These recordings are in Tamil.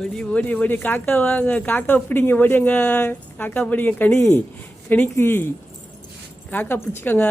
ஓடி ஓடி ஓடி. காக்கா வாங்க. காக்கா பிடிங்க ஓடிங்க காக்கா பிடிங்க கனி. கனிக்கு. காக்கா பிடிச்சிக்கோங்க.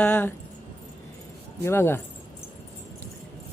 இங்கே வாங்க.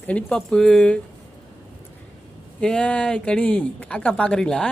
கனிப்பாப்பு. ஏய் கனி காக்கா பார்க்குறீங்களா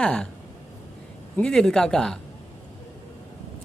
எங்கே தெரியுது காக்கா?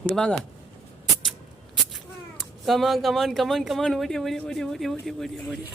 இங்கே வாங்க. கமான் கமான் கமான் கமான் ஓடி ஓடி ஓடி ஓடி ஓடி ஓடி ஓடி.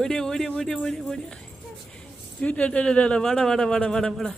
ஓடி ஓடி ஓடி ஓடி ஓடி. வாடா வாடா வாடா வாடா வாடா.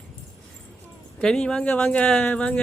கனி வாங்க வாங்க வாங்க.